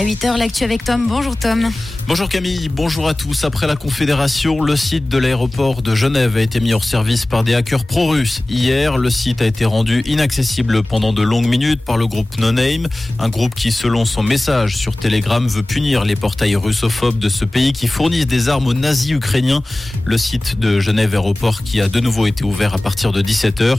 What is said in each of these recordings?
à 8h, l'actu avec Tom. Bonjour Tom. Bonjour Camille, bonjour à tous. Après la Confédération, le site de l'aéroport de Genève a été mis hors service par des hackers pro-russes. Hier, le site a été rendu inaccessible pendant de longues minutes par le groupe No Name, un groupe qui, selon son message sur Telegram, veut punir les portails russophobes de ce pays qui fournissent des armes aux nazis ukrainiens. Le site de Genève Aéroport qui a de nouveau été ouvert à partir de 17h.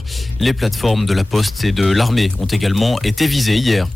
Les plateformes de la Poste et de l'armée ont également été visées hier.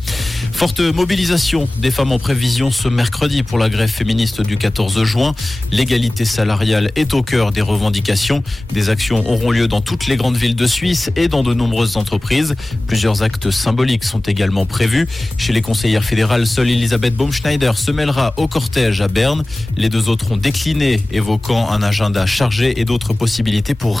Forte mobilisation des femmes en prévision ce mercredi pour la grève féministe du 14 juin. L'égalité salariale est au cœur des revendications. Des actions auront lieu dans toutes les grandes villes de Suisse et dans de nombreuses entreprises. Plusieurs actes symboliques sont également prévus. Chez les conseillères fédérales, seule Elisabeth Baumschneider se mêlera au cortège à Berne. Les deux autres ont décliné, évoquant un agenda chargé et d'autres possibilités pour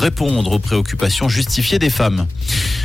répondre aux préoccupations justifiées des femmes.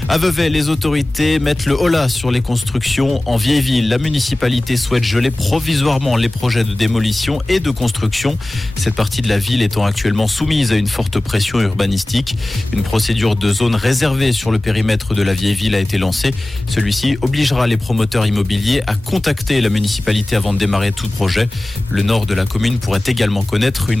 À Vevey, les autorités mettent le holà sur les constructions en La municipalité souhaite geler provisoirement les projets de démolition et de construction. Cette partie de la ville étant actuellement soumise à une forte pression urbanistique. Une procédure de zone réservée sur le périmètre de la vieille ville a été lancée. Celui-ci obligera les promoteurs immobiliers à contacter la municipalité avant de démarrer tout projet. Le nord de la commune pourrait également connaître une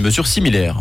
mesure similaire.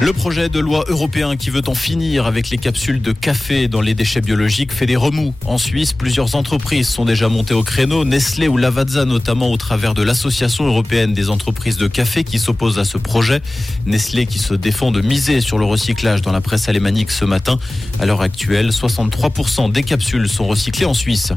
Le projet de loi européen qui veut en finir avec les capsules de café dans les déchets biologiques fait des remous. En Suisse, plusieurs entreprises sont déjà montées au créneau, Nestlé ou Lavazza notamment au travers de l'Association européenne des entreprises de café qui s'oppose à ce projet. Nestlé qui se défend de miser sur le recyclage dans la presse alémanique ce matin. À l'heure actuelle, 63% des capsules sont recyclées en Suisse.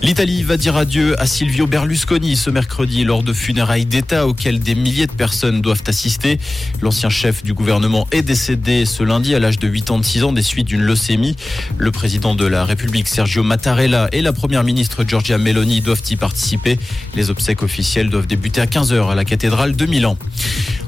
L'Italie va dire adieu à Silvio Berlusconi ce mercredi lors de funérailles d'État auxquelles des milliers de personnes doivent assister. L'ancien chef du gouvernement est décédé ce lundi à l'âge de 86 ans des suites d'une leucémie. Le président de la République Sergio Mattarella et la première ministre Giorgia Meloni doivent y participer. Les obsèques officielles doivent débuter à 15h à la cathédrale de Milan.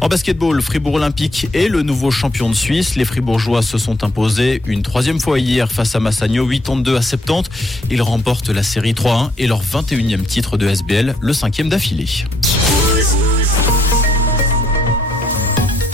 En basketball, Fribourg Olympique est le nouveau champion de Suisse. Les Fribourgeois se sont imposés une troisième fois hier face à Massagno, 82 à 70. Ils remportent la série 3-1 et leur 21e titre de SBL, le cinquième d'affilée.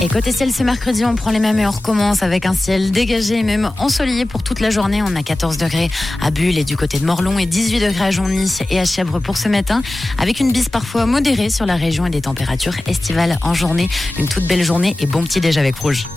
Et côté ciel, ce mercredi, on prend les mêmes et on recommence avec un ciel dégagé et même ensoleillé pour toute la journée. On a 14 degrés à Bulle et du côté de Morlon et 18 degrés à Jonny et à Chèvre pour ce matin, avec une bise parfois modérée sur la région et des températures estivales en journée. Une toute belle journée et bon petit déj avec Rouge.